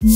Our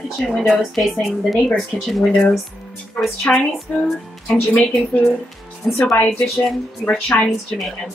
kitchen window is facing the neighbor's kitchen windows. There was Chinese food and Jamaican food, and so by addition, we were Chinese Jamaican.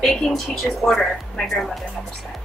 Baking teaches order, my grandmother never said.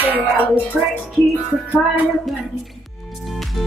So I was to keep the fire burning. Their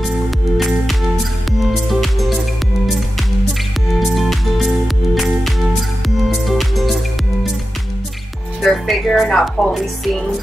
figure not wholly seen.